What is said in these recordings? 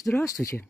Здравствуйте.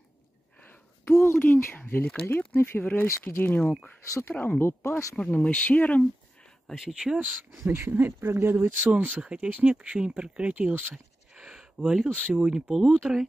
Полдень, великолепный февральский денек. С утра он был пасмурным и серым, а сейчас начинает проглядывать солнце, хотя снег еще не прекратился. Валил сегодня полутора,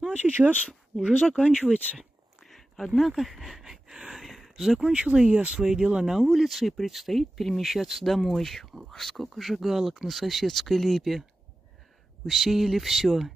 ну а сейчас уже заканчивается. Однако закончила я свои дела на улице и предстоит перемещаться домой. Ох, сколько же галок на соседской липе. Усеяли все.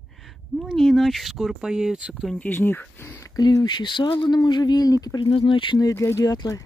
Ну, не иначе скоро появится кто-нибудь из них, клюющий сало на можжевельнике, предназначенное для дятла.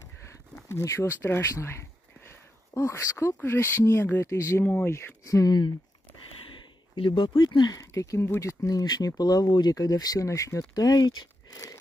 Ничего страшного. Ох, сколько же снега этой зимой. Хм. И любопытно, каким будет нынешнее половодье, когда все начнет таять,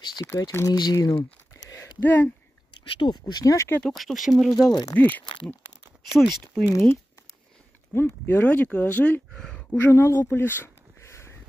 стекать в низину. Да, что, вкусняшки я только что всем раздала. Вещь, ну, совесть поимей. Вон и Радик, и Азель уже налопались.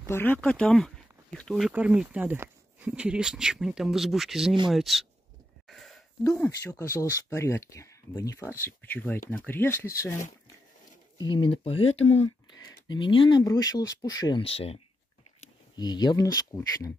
Пора котам. Их тоже кормить надо. Интересно, чем они там в избушке занимаются. Дома все оказалось в порядке. Бонифаций почивает на креслице. И именно поэтому на меня набросилась пушенция. Ей явно скучно.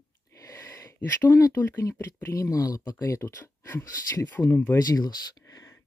И что она только не предпринимала, пока я тут с телефоном возилась.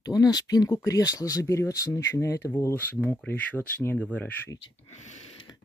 То на спинку кресла заберется, начинает волосы мокрые еще от снега ворошить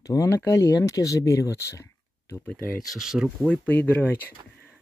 то на коленке заберется, то пытается с рукой поиграть,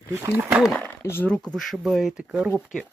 то телефон из рук вышибает и коробки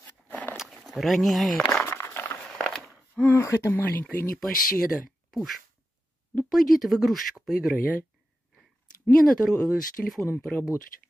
роняет. Ах, это маленькая непоседа. Пуш, ну пойди ты в игрушечку поиграй, а. Мне надо э, с телефоном поработать.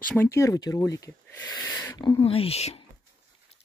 Смонтировать ролики. Ой,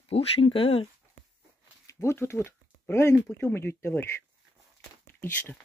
Пушенька. Вот-вот-вот. Правильным путем идете, товарищ. И что?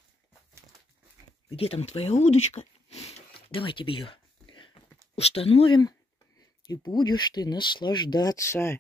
Где там твоя удочка? Давай тебе ее установим, и будешь ты наслаждаться.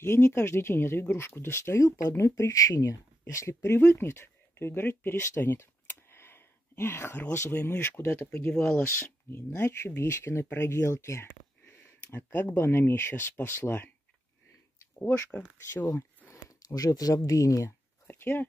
Я не каждый день эту игрушку достаю по одной причине. Если привыкнет, то играть перестанет. Эх, розовая мышь куда-то подевалась. Иначе Бискины проделки. А как бы она меня сейчас спасла? Кошка, все, уже в забвении. Хотя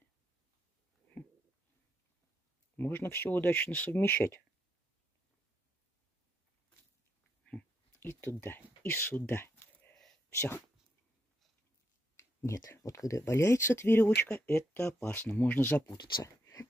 можно все удачно совмещать. Хм. И туда, и сюда. Все. Нет, вот когда валяется эта веревочка, это опасно, можно запутаться.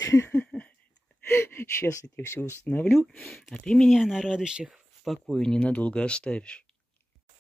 Сейчас я тебя все установлю, а ты меня на радостях в покое ненадолго оставишь.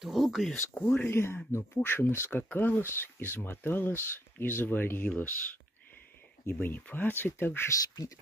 Долго ли, скоро ли, но Пушина скакалась, измоталась и завалилась. И Бонифаций также спит,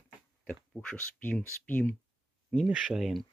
так, Пуша, спим, спим, не мешаем.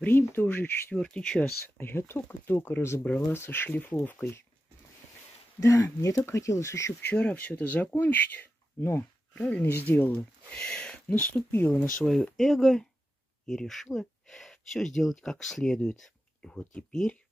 Время-то уже четвертый час, а я только-только разобралась со шлифовкой. Да, мне так хотелось еще вчера все это закончить, но правильно сделала. Наступила на свое эго и решила все сделать как следует. И вот теперь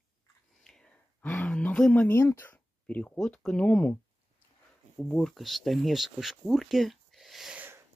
а, новый момент, переход к ному. Уборка стамеска шкурки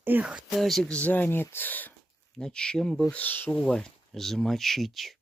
Эх, тазик занят. На чем бы сова замочить?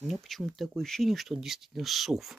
У меня почему-то такое ощущение, что это действительно сов,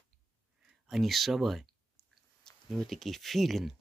а не сова. И вот такие филин,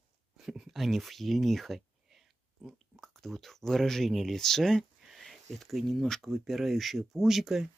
а не фьельниха. Как-то вот выражение лица, такая немножко выпирающая пузика.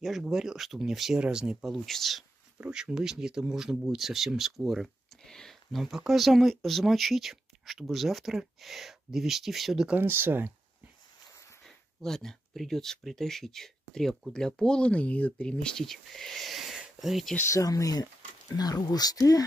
Я же говорил, что у меня все разные получатся. Впрочем, выяснить это можно будет совсем скоро. Но пока замочить чтобы завтра довести все до конца. Ладно, придется притащить тряпку для пола, на нее переместить эти самые наросты,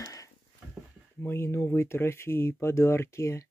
мои новые трофеи и подарки.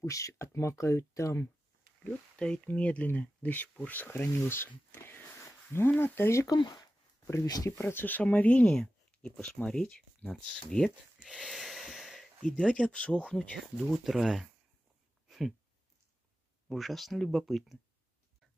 Пусть отмокают там. Лед тает медленно, до сих пор сохранился. Ну, а над тазиком провести процесс омовения и посмотреть на цвет и дать обсохнуть до утра. Хм. Ужасно любопытно.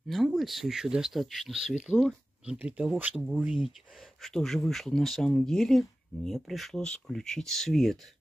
На улице еще достаточно светло, но для того, чтобы увидеть, что же вышло на самом деле, мне пришлось включить свет.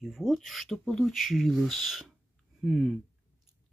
И вот что получилось. Хм.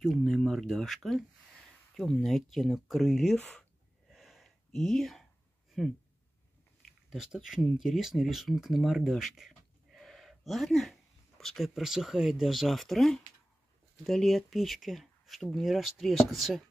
Темная мордашка, темный оттенок крыльев и хм, достаточно интересный рисунок на мордашке. Ладно, пускай просыхает до завтра, вдали от печки. чтобы не растрескаться.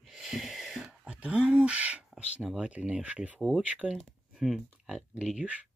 А там уж основательная шлифовочка. Хм, а глядишь,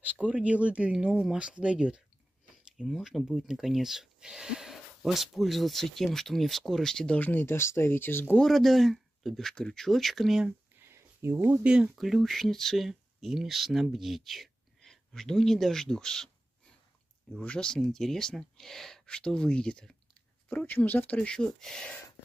скоро дело для льняного масла дойдет. И можно будет, наконец, воспользоваться тем, что мне в скорости должны доставить из города, то бишь крючочками, и обе ключницы ими снабдить. Жду не дождусь. И ужасно интересно, что выйдет. Впрочем, завтра еще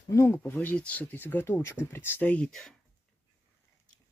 много повозиться с этой заготовочкой предстоит.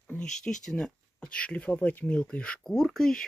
Ну, естественно, отшлифовать мелкой шкуркой,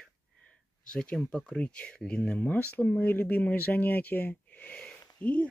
затем покрыть льняным маслом, мое любимое занятие, и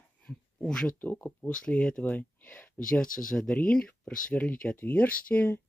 уже только после этого взяться за дрель, просверлить отверстие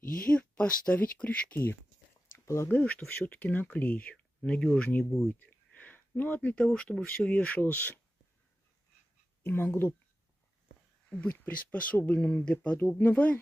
и поставить крючки. Полагаю, что все-таки наклей надежнее будет. Ну а для того, чтобы все вешалось и могло быть приспособленным для подобного,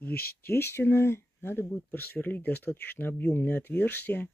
естественно, надо будет просверлить достаточно объемные отверстия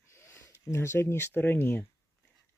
на задней стороне,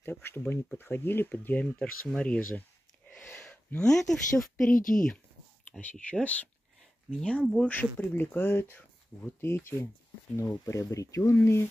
так, чтобы они подходили под диаметр самореза. Но это все впереди. А сейчас меня больше привлекают вот эти новоприобретенные,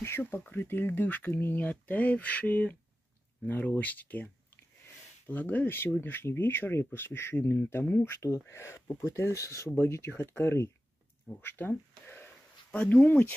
еще покрытые льдышками не оттаившие наростики. Полагаю, сегодняшний вечер я посвящу именно тому, что попытаюсь освободить их от коры. Уж там подумать,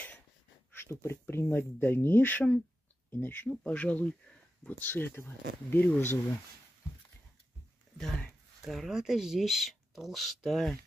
что предпринимать в дальнейшем, и начну, пожалуй, вот с этого березового. Да, кора-то здесь толстая,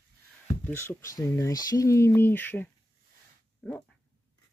да, собственно, на осенние меньше. Ну,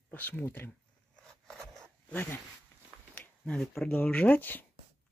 посмотрим. Ладно, надо продолжать.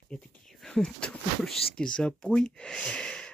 Этакий творческий запой,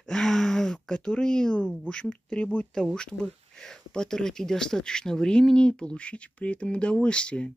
а, который, в общем-то, требует того, чтобы потратить достаточно времени и получить при этом удовольствие,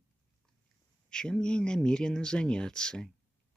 чем я и намерена заняться.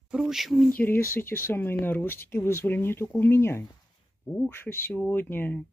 Впрочем, интерес эти самые наростики вызвали не только у меня. Уша сегодня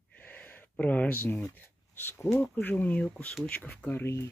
празднует. Сколько же у нее кусочков коры.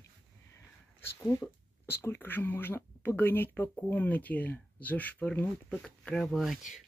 Сколько, сколько же можно погонять по комнате, зашвырнуть под кровать.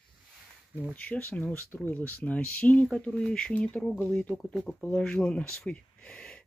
Ну вот сейчас она устроилась на осине, которую я еще не трогала и только-только положила на свой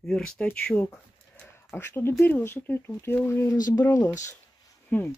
верстачок. А что до березы, то и тут я уже разобралась. Хм.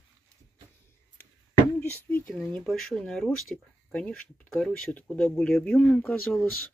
Ну, действительно, небольшой наростик. Конечно, под корой это куда более объемным казалось.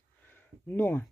Но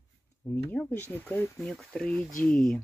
у меня возникают некоторые идеи.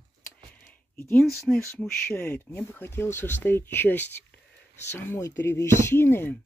Единственное смущает, мне бы хотелось оставить часть самой древесины,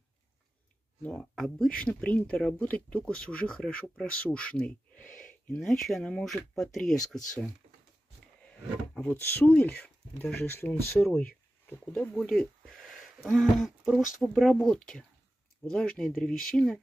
но обычно принято работать только с уже хорошо просушенной, иначе она может потрескаться. А вот суэль, даже если он сырой, то куда более а, прост в обработке. Влажная древесина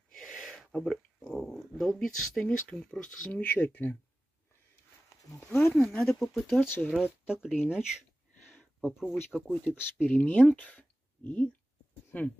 обра... долбиться стамесками просто замечательно. Ладно, надо попытаться, так или иначе, попробовать какой-то эксперимент. И, хм,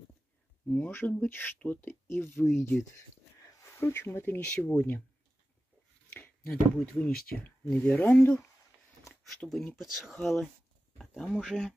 может быть, что-то и выйдет. Впрочем, это не сегодня. Надо будет вынести на веранду, чтобы не подсыхало. А там уже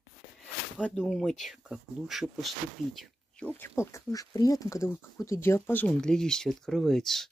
подумать, как лучше поступить. Елки-палки, как же приятно, когда вот какой-то диапазон для действия открывается.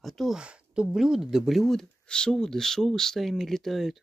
А то, то блюдо да блюдо, совы да совы стаями летают.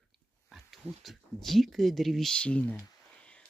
А тут дикая древесина,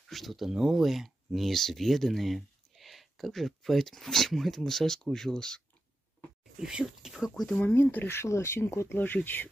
что-то новое, неизведанное. Как же по этому, всему этому соскучилась. И все-таки в какой-то момент решила осинку отложить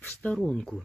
в сторонку.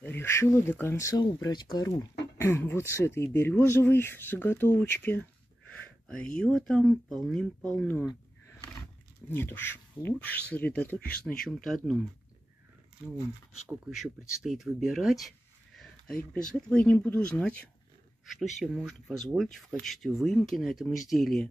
Решила до конца убрать кору. вот с этой березовой заготовочки. А ее там полным-полно. Нет уж, лучше сосредоточиться на чем-то одном. Ну, вон, сколько еще предстоит выбирать. А ведь без этого я не буду знать, что себе можно позволить в качестве выемки на этом изделии.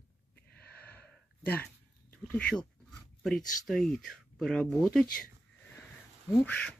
Да, тут еще предстоит поработать. Ну уж,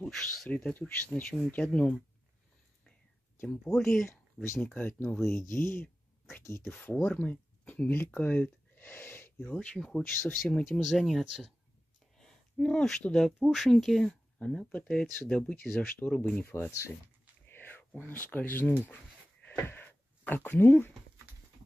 лучше сосредоточиться на чем-нибудь одном. Тем более возникают новые идеи, какие-то формы мелькают. И очень хочется всем этим заняться. Ну, а что до Пушеньки, она пытается добыть из-за шторы Бонифации. Он ускользнул к окну,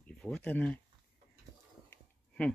и вот она. Хм,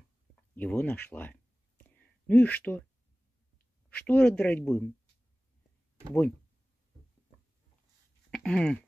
его нашла. Ну и что? Что драть будем? Вонь.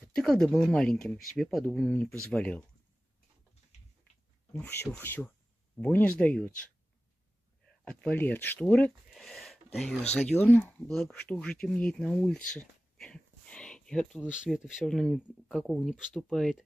Вот ты, когда был маленьким, себе подобного не позволял. Ну все, все. Боня сдается. Отвали от шторы. Да ее задерну, благо, что уже темнеет на улице. И оттуда света все равно никакого не поступает.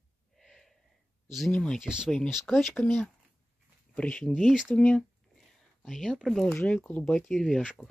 Занимайтесь своими скачками, прохиндействами, а я продолжаю колубать деревяшку.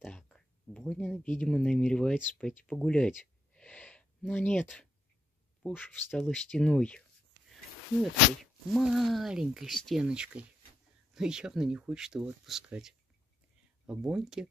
Так, Боня, видимо, намеревается пойти погулять. Но нет, Пуша встала стеной. Ну, этой маленькой стеночкой. Но явно не хочет его отпускать. А Боньке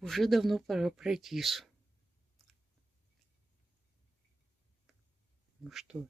уже давно пора пройтись. Ну что,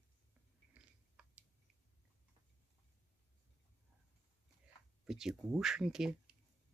потекушеньки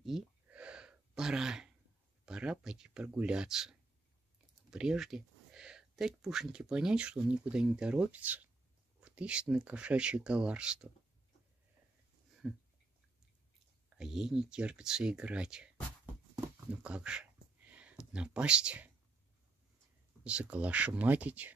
и пора, пора пойти прогуляться. Прежде дать Пушеньке понять, что он никуда не торопится. Вот истинное кошачье коварство. Хм. А ей не терпится играть. Ну как же, напасть, заколошматить.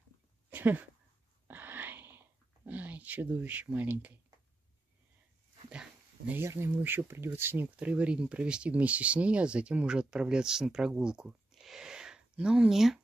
Ай, чудовище маленькое. Да. Наверное, ему еще придется некоторое время провести вместе с ней, а затем уже отправляться на прогулку. Но мне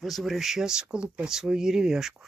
возвращаться колупать свою деревяшку.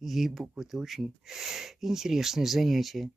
Ей-богу, это очень интересное занятие.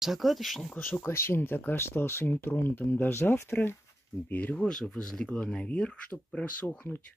Загадочный кусок осины так и остался нетронутым до завтра. Береза возлегла наверх, чтобы просохнуть,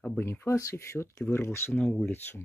а Бонифаций все-таки вырвался на улицу.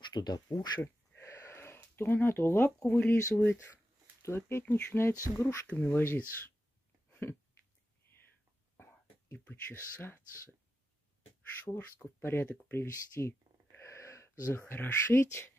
Что до Пуши, то она то лапку вылизывает, то опять начинает с игрушками возиться. И почесаться, шорстку в порядок привести, захорошить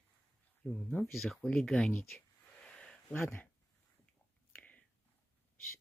и вновь захулиганить. Ладно.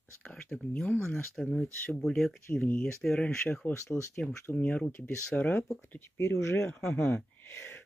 С каждым днем она становится все более активнее. Если раньше я хвасталась тем, что у меня руки без царапок, то теперь уже, ага,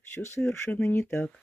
все совершенно не так.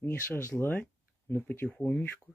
Не со зла, но потихонечку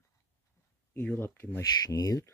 ее лапки мощнеют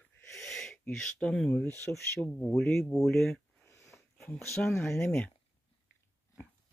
и становятся все более и более функциональными.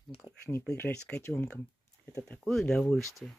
Ну как же не поиграть с котенком? Это такое удовольствие.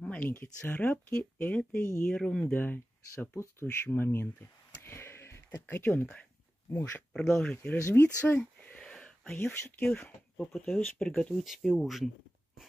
А маленькие царапки – это ерунда, сопутствующие моменты. Так, котенок, можешь продолжить развиться, а я все-таки попытаюсь приготовить себе ужин.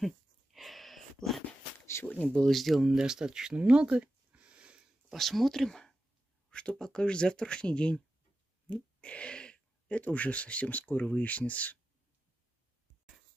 Ладно. Сегодня было сделано достаточно много. Посмотрим, что покажет завтрашний день. Ну, это уже совсем скоро выяснится.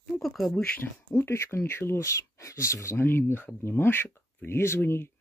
Ну, как обычно, уточка началось с взаимных обнимашек, вылизываний,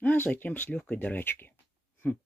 а затем с легкой драчки. Хм.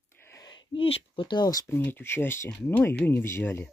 Есть попыталась принять участие, но ее не взяли.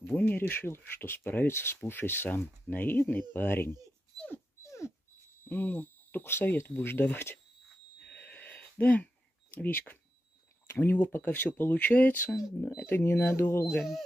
Боня решил, что справится с Пушей сам. Наивный парень. Ну, только совет будешь давать. Да, Виська, у него пока все получается, но это ненадолго.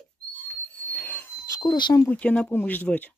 Скоро сам будет тебя на помощь звать.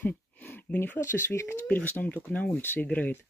Хм, Бонифаций с Виськой теперь в основном только на улице играет.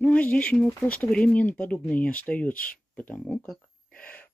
Ну, а здесь у него просто времени на подобное не остается, потому как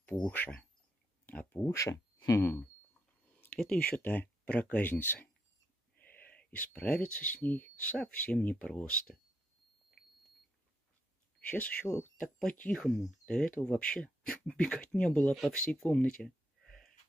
Пуша. А Пуша, хм, это еще та проказница и справиться с ней совсем непросто. Сейчас еще так по-тихому, до этого вообще бегать не было по всей комнате.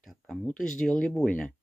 Так, кому-то сделали больно.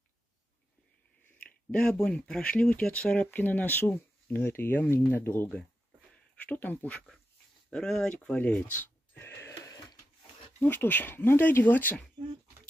Да, Бонь, прошли у тебя царапки на носу, но это явно ненадолго. Что там, Пушек? Радик валяется. Ну что ж, надо одеваться,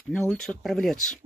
на улицу отправляться.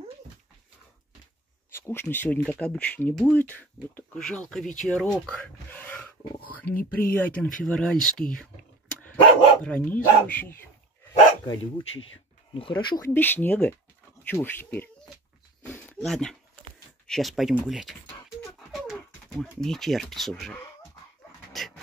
Скучно сегодня, как обычно, не будет. Вот только жалко ветерок. Ох, неприятен февральский. Пронизывающий, колючий. Ну, хорошо, хоть без снега. Чего уж теперь. Ладно, сейчас пойдем гулять. О, не терпится уже.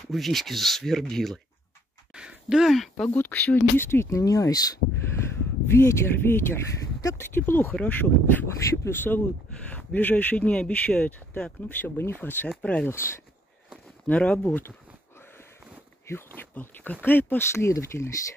У Виськи засвербило. Да, погодка сегодня действительно не айс. Ветер, ветер. Так-то тепло, хорошо. Вообще плюсовую в ближайшие дни обещают. Так, ну все, Бонифаций отправился на работу. Ёлки-палки, какая последовательность.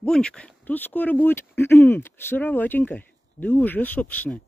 Бонечка, тут скоро будет сыроватенько. Да уже, собственно.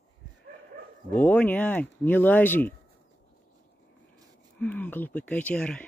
Боня, не лази. Глупый котяра.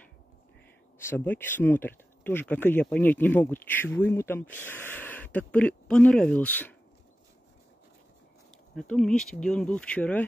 Собаки смотрят. Тоже, как и я, понять не могут, чего ему там так понравилось. На том месте, где он был вчера,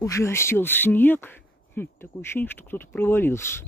уже осел снег. Хм, такое ощущение, что кто-то провалился.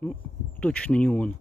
Ну, точно не он.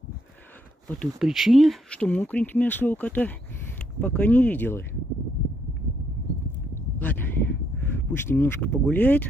По той причине, что мокренькими я своего кота пока не видела. Пусть немножко погуляет.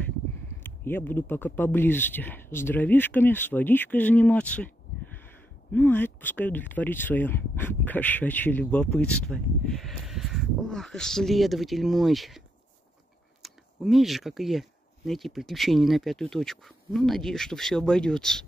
Я буду пока поблизости с дровишками, с водичкой заниматься. Ну, а это пускай удовлетворит свое кошачье любопытство. Ох, исследователь мой. Умеешь же, как и я, найти приключения на пятую точку. Ну, надеюсь, что все обойдется.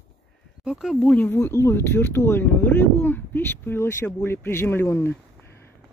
Пока Бонни ловит виртуальную рыбу, весь повела себя более приземленно.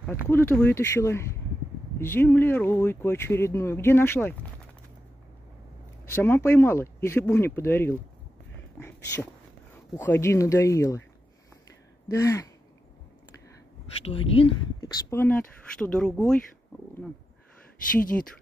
Откуда-то вытащила землеройку очередную. Где нашла? Сама поймала или Бонни подарила? Все, уходи, надоело. Да, что один экспонат, что другой сидит,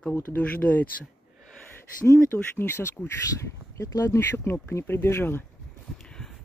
кого-то дожидается. С ними точно не соскучишься. Это ладно, еще кнопка не пробежала.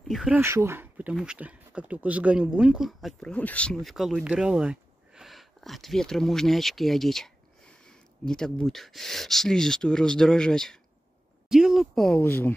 И хорошо, потому что как только загоню боньку, отправлюсь вновь колоть дрова. От ветра можно и очки одеть. Не так будет слизистую раздражать. Делаю паузу.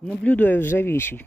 Наблюдаю за весей.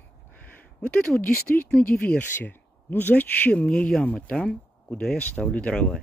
Вот это вот действительно диверсия. Ну зачем мне яма там, куда я ставлю дрова?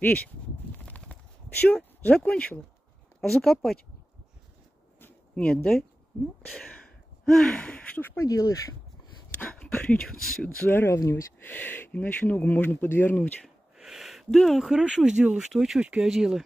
Весь. Все, закончила. А закопать? Нет, да? Ну, что ж поделаешь. Придется все заравнивать. Иначе ногу можно подвернуть. Да, хорошо сделала, что очечки одела.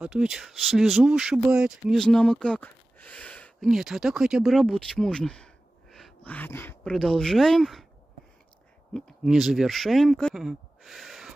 А то ведь слезу вышибает, не знамо как. Нет, а так хотя бы работать можно. Ладно, продолжаем. Ну, не завершаем,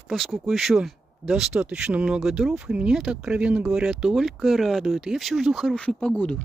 поскольку еще достаточно много дров, и меня это, откровенно говоря, только радует. Я все жду хорошую погоду.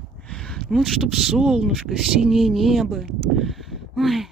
Ну вот, чтобы солнышко, синее небо. Ой,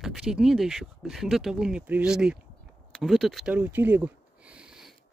как в те дни, да еще до того мне привезли в этот вторую телегу.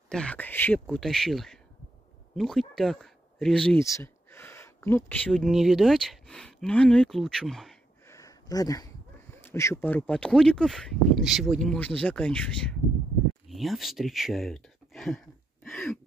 Так, щепку утащила. Ну, хоть так, резвиться. Кнопки сегодня не видать, но оно и к лучшему. Ладно, еще пару подходиков, и на сегодня можно заканчивать. Меня встречают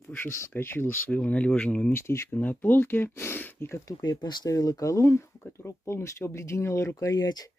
Пуша соскочила с своего належного местечка на полке, и как только я поставила колун, у которого полностью обледенела рукоять,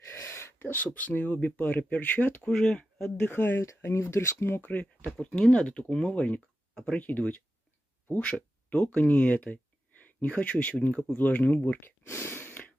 да, собственно, и обе пары перчаток уже отдыхают, они вдрызг мокрые. Так вот, не надо только умывальник опрокидывать. Пуша, только не это. Не хочу сегодня никакой влажной уборки.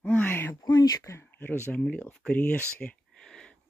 Ой, Бонечка разомлел в кресле.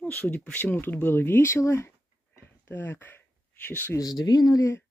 Ну, судя по всему, тут было весело. Так, Часы сдвинули,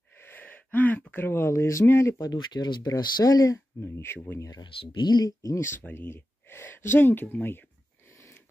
а покрывало измяли, подушки разбросали, но ничего не разбили и не свалили. Зайки в мои.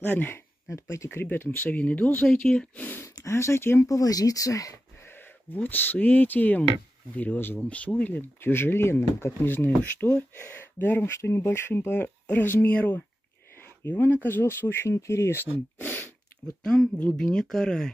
Ладно, надо пойти к ребятам в совиный дол зайти, а затем повозиться вот с этим березовым сувелем, тяжеленным, как не знаю что, даром, что небольшим по размеру. И он оказался очень интересным. Вот там в глубине кора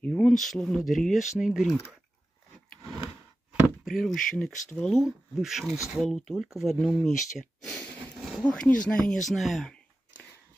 и он словно древесный гриб, прирощенный к стволу, бывшему стволу, только в одном месте. Ох, не знаю, не знаю,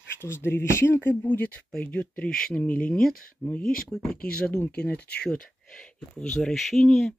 что с древесинкой будет, пойдет трещинами или нет, но есть кое-какие задумки на этот счет. И по возвращении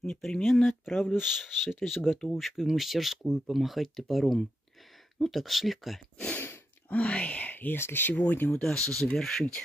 непременно отправлюсь с этой заготовочкой в мастерскую помахать топором. Ну, так, слегка. Ай, если сегодня удастся завершить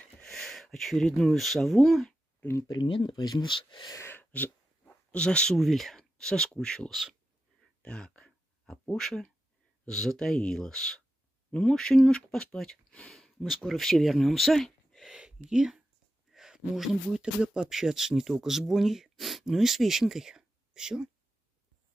очередную сову, то непременно возьму за, за сувель. Соскучилась. Так, а Пуша затаилась. Ну, можешь еще немножко поспать. Мы скоро все вернемся. И можно будет тогда пообщаться не только с Боней, но и с Весенькой. Все.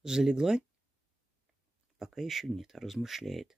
Залегла? Пока еще нет, а размышляет.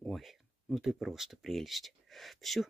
Ой, ну ты просто прелесть. Все,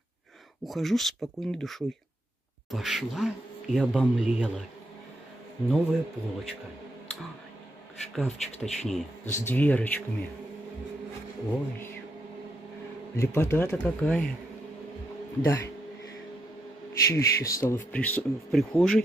ухожу с спокойной душой. Пошла и обомлела. Новая полочка. Шкафчик, точнее, с дверочками. Ой, Лепота-то какая. Да, чище стало в, прис... в прихожей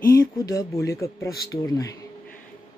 и куда более как просторно.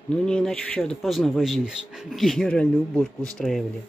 Ну, не иначе вчера допоздна возились, генеральную уборку устраивали.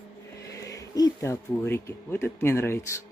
И топорики. Вот это мне нравится.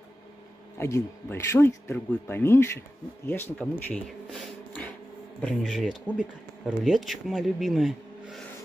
Один большой, другой поменьше. Ну, ясно, кому чей. Бронежилет кубика, рулеточка моя любимая.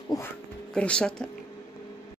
Ух, красота.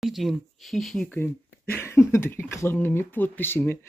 Сидим, хихикаем над рекламными подписями.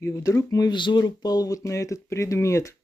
И вдруг мой взор упал вот на этот предмет,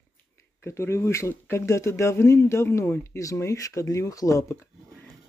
который вышел когда-то давным-давно из моих шкодливых лапок.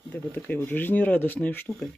Да, вот такая вот жизнерадостная штука.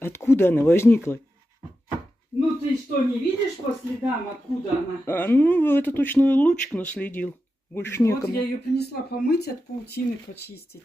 Откуда она возникла? Ну ты что, не видишь по следам, откуда она? А, ну, это точно лучик наследил. Больше вот некому. я ее принесла помыть, от паутины почистить.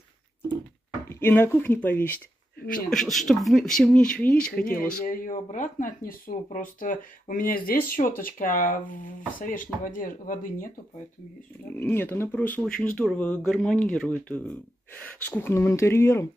И на кухне повесить. Нет, Чтобы всем нечего есть не, хотелось. я ее обратно отнесу. Просто у меня здесь щеточка, а в совешней воде воды нету, поэтому я сюда. Нет, она просто очень здорово гармонирует э, с кухонным интерьером.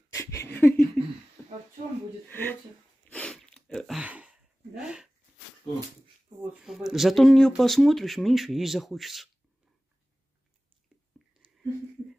Артем будет против. Да? Что? Вот, чтобы Зато на нее посмотришь, меньше есть захочется.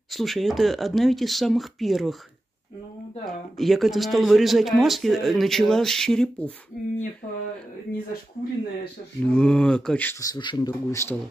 Слушай, это одна ведь из самых первых. Ну да. Я когда Она стала вырезать маски, начала с черепов. Не, по... не зашкуренная шершавая. Да, качество совершенно другое стало.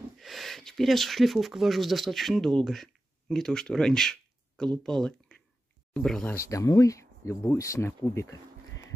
Теперь я со шлифовкой вожусь достаточно долго. Не то, что раньше колупала. Добралась домой, любуюсь на кубика.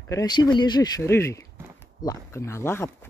Красиво лежишь, рыжий. Лапка на лапку.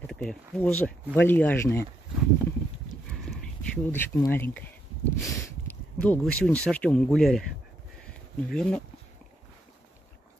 Такая поза вальяжная. Чудышко маленькое. Долго вы сегодня с Артемом гуляли? Наверное,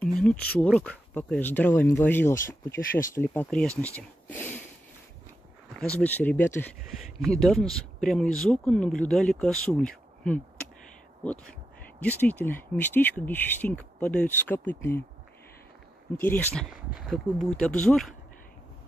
минут сорок, пока я с дровами возилась, путешествовали по окрестностям. Оказывается, ребята недавно прямо из окон наблюдали косуль. Хм. Вот, действительно, местечко, где частенько попадаются копытные. Интересно, какой будет обзор,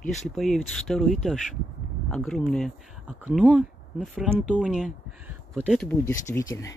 если появится второй этаж. Огромное окно на фронтоне. Вот это будет действительно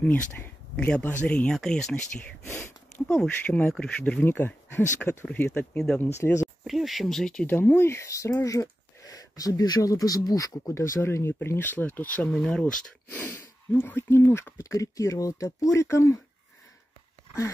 место для обозрения окрестностей. Ну, повыше, чем моя крыша дровника, с которой я так недавно слезла. Прежде чем зайти домой, сразу же забежала в избушку, куда заранее принесла тот самый нарост. Ну, хоть немножко подкорректировала топориком. Ах,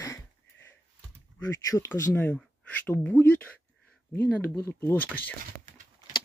Уже четко знаю, что будет. Мне надо было плоскость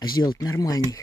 сделать нормальной.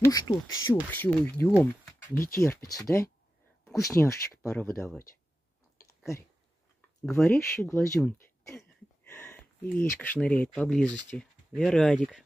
Ну что, все, все, идем. Не терпится, да? Вкусняшечки пора выдавать. Кари, говорящие глазенки. И Веська шныряет поблизости. И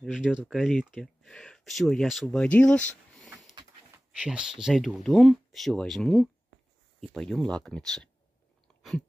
ждет в калитке. Все, я освободилась. Сейчас зайду в дом, все возьму и пойдем лакомиться. Хм.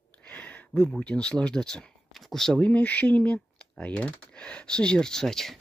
Вы будете наслаждаться вкусовыми ощущениями, а я созерцать.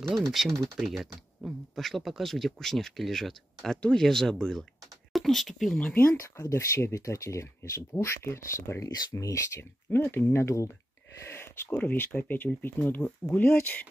Главное, всем будет приятно. Пошла показывать, где вкусняшки лежат. А то я забыла. Вот наступил момент, когда все обитатели избушки собрались вместе. Но это ненадолго. Скоро Веська опять улепить надо гулять.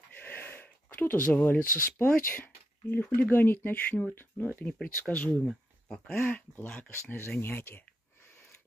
Кто-то завалится спать или хулиганить начнет. Но это непредсказуемо. Пока благостное занятие.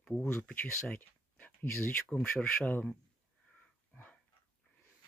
Пузо почесать язычком шершавым.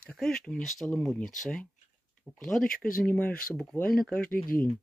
Какая же ты у меня стала модница, а? Укладочкой занимаешься буквально каждый день.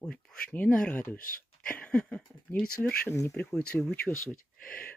Ой, пушни нарадуюсь. Мне ведь совершенно не приходится ее вычесывать.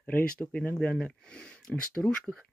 Раис только иногда на стружках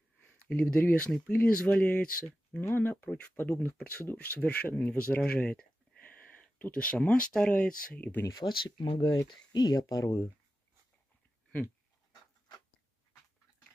или в древесной пыли изваляется, но она против подобных процедур совершенно не возражает. Тут и сама старается, и Бонифаций помогает, и я порою. Хм.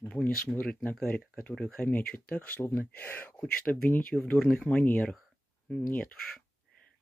Бонни смотрит на Карика, который хомячит так, словно хочет обвинить ее в дурных манерах. Нет уж,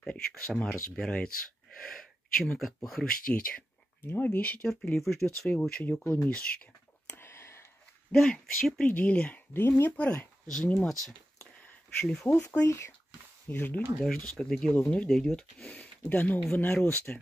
Каричка сама разбирается, чем и как похрустеть. Ну, а Веся терпеливо ждет своей очереди около мисочки. Да, все пределы, да и мне пора заниматься шлифовкой. И жду не дождусь, когда дело вновь дойдет до нового нароста.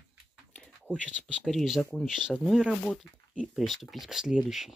Хочется поскорее закончить с одной работой и приступить к следующей.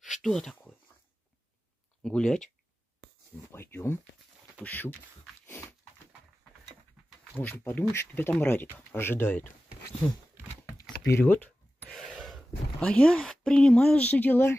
Что такое? Гулять? Ну, пойдем, пущу. Можно подумать, что тебя там Радик ожидает. Вперед. А я принимаюсь за дела.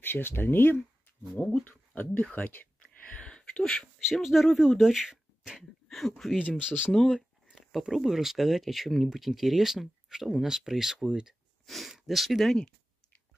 Все остальные могут отдыхать. Что ж, всем здоровья, удачи. Увидимся снова. Попробую рассказать о чем-нибудь интересном, что у нас происходит. До свидания.